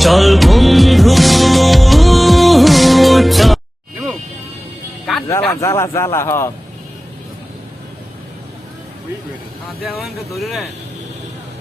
চল বন্ধু চল। জ্বালা জ্বালা জ্বালা হ।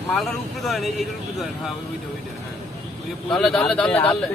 মালটার উপরে ধরেন এইটার উপরে ধরেন হ্যাঁ ওইটা ওইটা হ্যাঁ ওই যে পুরো- দলে দলে দলে দলে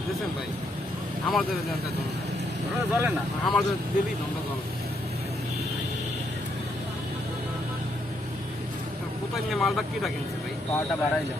দেখছেন ভাই আমার ধরে না। আমার ধরে দিলেই ধনটা ধরো নিয়ে মালটা কি কিনছে ভাই? পাওয়াটা বাড়াইলে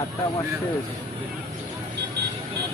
আটটা আমার শেষ।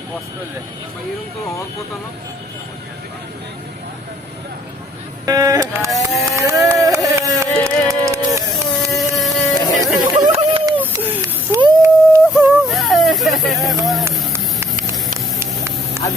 কষ্ট যায়। ভাই এরকম তো হওয়ার কথা না।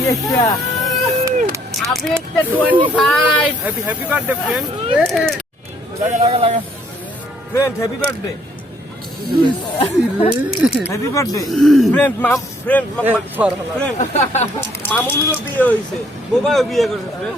একটা আমি একটা twenty five happy happy birthday friend লাগা লাগা লাগা friend happy birthday happy birthday friend মাম ফ্রেন্ড ফ্রেন্ড মামুনিরও বিয়ে হয়েছে বোবাইও বিয়ে করছে ফ্রেন্ড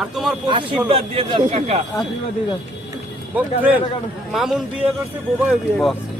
আর তোমার আশীর্বাদ দিয়ে দেন কাকা আশীর্বাদ দিন ফ্রেন্ড মামুন বিয়ে করছে বোবাইও বিয়ে করছে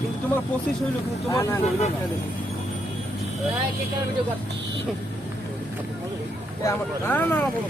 কিন্তু তোমার পঁচিশ হইল কিন্তু তোমার হইল না না না না, বলো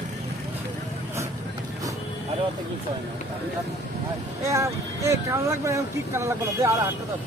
এ কেন লাগবে না কি কান লাগবে না? আর হাতটা দাও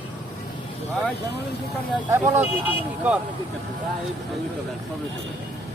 ভাই যেমন কি কান এ বলো কি কর।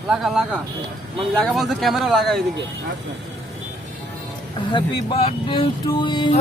লাগা লাগা। মানে লাগা বলতে ক্যামেরা লাগা এদিকে। হ্যাপি বার্থডে টু ইউ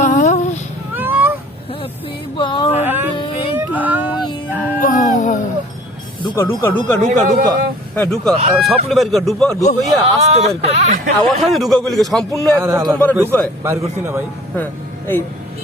ঢুকা ঢুকা ঢুকা ঢুকা ঢুকা। হ্যাঁ ঢুকা। স্বপ্নে বের কর ঢুকা ঢুকা ইয়া আজকে বের কর। আর ওখানে ঢুকা গুলি সম্পূর্ণ প্রথমবারে ঢুকায়। বাইর করছি না ভাই। হ্যাঁ এই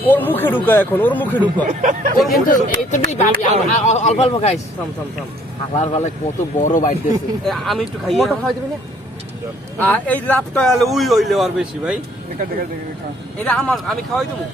ওর মুখে ঢুকা এখন ওর মুখে ঢুকা। ওর কিন্তু মুখে অল্প অল্প খাইস। থাম থাম থাম। আলার বেলায় কত বড় বাইট দিয়েছে। আমি একটু খাই মোটো খাওয়াই দিবি না? আর এই লাভটা হলে উই হইলে আর বেশি ভাই। দেখা দেখা দেখা এটা আমার আমি খাওয়াই দেবো?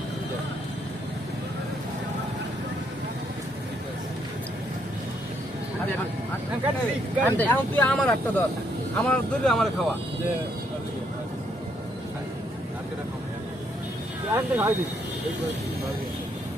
এখন তুই আমার একটা ধর আমার আমার খাওয়া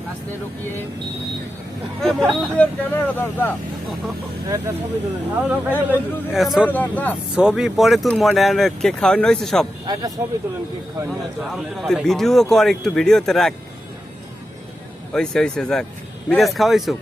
রাস্তে রুকিয়ে ছবি তুলে পরে তোর মনে কেক খাওয়ানো হয়েছে সব? তুই ভিডিও কর একটু ভিডিওতে রাখ। হয়েছে হয়েছে যাক। মিরাজ খাওয়াইছো?